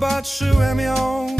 zobaczyłem ją.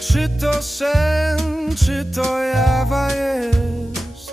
Czy to sen, czy to jawa jest?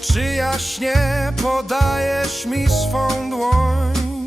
Czy jaśnie podajesz mi swą dłoń?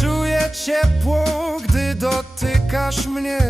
Czuję ciepło, gdy dotykasz mnie.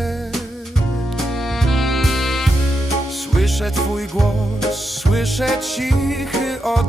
Słyszę twój głos, słyszę cichy oddech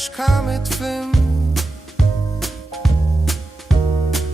zamieszkamy twym.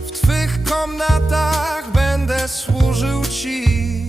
W twych komnatach będę służył ci.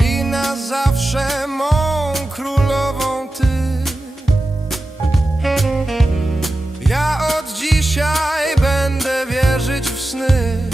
I na zawsze mą królową ty. Ja od dzisiaj będę wierzyć w sny.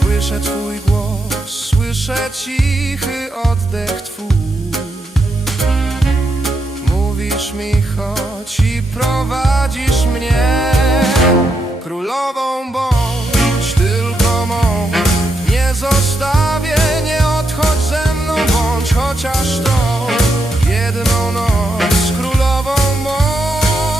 Słyszę twój głos, słyszę cichy oddech twój Mówisz mi chodź i prowadzisz mnie Królową bądź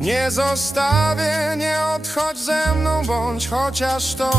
Nie zostawię, nie odchodź ze mną Bądź chociaż tą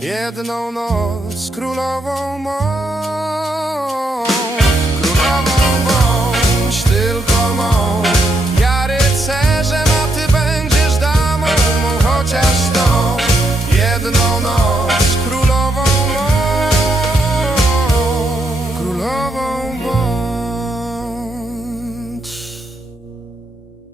jedną noc Królową mą